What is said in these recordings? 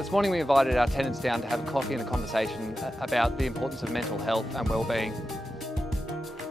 This morning we invited our tenants down to have a coffee and a conversation about the importance of mental health and wellbeing.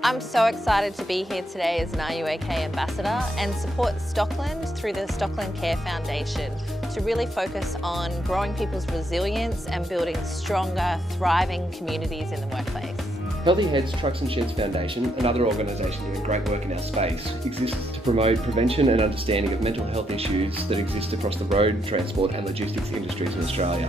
I'm so excited to be here today as an OK ambassador and support Stockland through the Stockland Care Foundation to really focus on growing people's resilience and building stronger, thriving communities in the workplace. Healthy Heads Trucks and Sheds Foundation, another organisation doing great work in our space, exists to promote prevention and understanding of mental health issues that exist across the road, transport and logistics industries in Australia.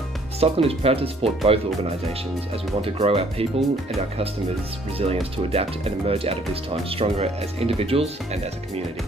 Stockland is proud to support both organisations as we want to grow our people and our customers' resilience to adapt and emerge out of this time stronger as individuals and as a community.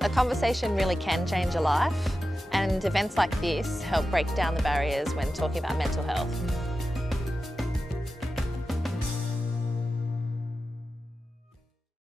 A conversation really can change a life and events like this help break down the barriers when talking about mental health.